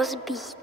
rozbít.